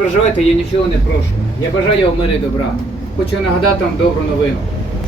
переживайте, я нічого не прошу. Я бажаю вам миру і добра. Хочу нагадати вам добру новину,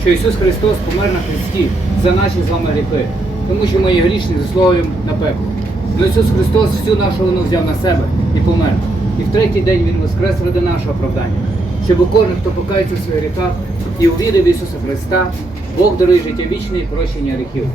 що Ісус Христос помер на Христі за наші з вами гріхи, тому що ми є грішні заслуговуємо на пекло. Но Ісус Христос всю нашу вину взяв на себе і помер. І в третій день Він воскрес ради нашого оправдання, щоб кожен, хто покається у своїх гріхах і увірив Ісуса Христа, Бог дарує життя вічне і прощення гріхів.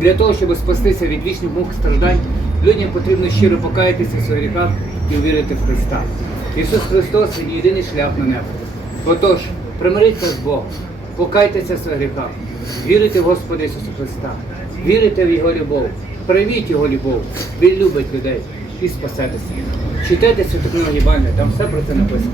Для того, щоб спастися від вічних мук страждань, людям потрібно щиро покаятися в своїх гріхах і увірити в Христа. Ісус Христос Він єдиний шлях на небо. Отож, примиріться з Богом, покайтеся в своїх гріхах, вірите в Господа Ісуса Христа, вірите в Його любов, прийміть Його любов, Він любить людей і спасетеся. Читайте святу книгу Євангелія, там все про це написано.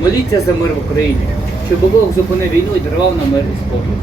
Моліться за мир в Україні, щоб Бог зупинив війну і дарував нам мир і спокій.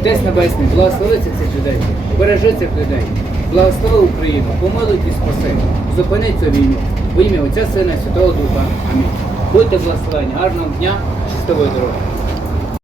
Отець Небесний, благословиться цих людей, бережи цих людей, благослови Україну, помилуй і спаси, зупини цю війну. В ім'я Отця Сина Святого Духа. Амінь. Будьте благословені, гарного дня, чистової дороги.